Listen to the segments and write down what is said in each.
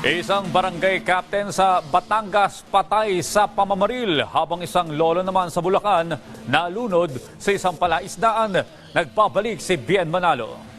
Isang barangay captain sa Batangas patay sa pamamaril habang isang lolo naman sa Bulacan nalunod sa isang palaisdaan. Nagpabalik si Bien Manalo.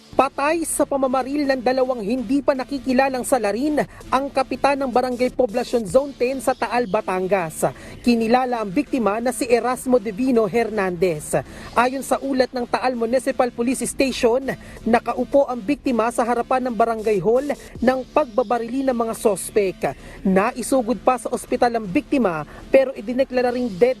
Patay sa pamamaril ng dalawang hindi pa nakikilalang salarin ang kapitan ng Barangay Poblacion Zone 10 sa Taal, Batangas. Kinilala ang biktima na si Erasmo Divino Hernandez. Ayon sa ulat ng Taal Municipal Police Station, nakaupo ang biktima sa harapan ng barangay hall ng pagbabarili ng mga sospek. Naisugod pa sa ospital ang biktima pero idineklara ring dead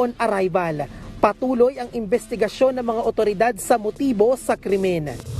on arrival. Patuloy ang investigasyon ng mga otoridad sa motibo sa krimen.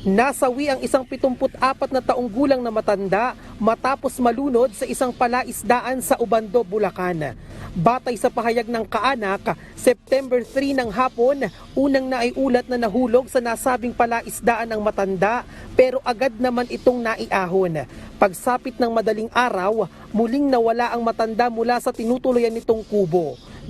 Nasawi ang isang 74 na taong gulang na matanda matapos malunod sa isang palaisdaan sa Ubando, Bulacan. Batay sa pahayag ng kaanak, September 3 ng hapon, unang naiulat na nahulog sa nasabing palaisdaan ang matanda pero agad naman itong naiahon. Pagsapit ng madaling araw, muling nawala ang matanda mula sa tinutuluyan nitong kubo.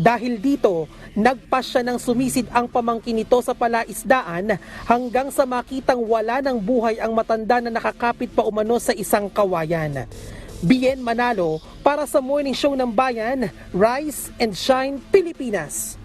Dahil dito, nagpasya ng sumisid ang pamangkin nito sa palaisdaan hanggang sa makitang wala ng buhay ang matanda na nakakapit pa umano sa isang kawayan. Bien Manalo para sa Morning Show ng Bayan, Rise and Shine Pilipinas.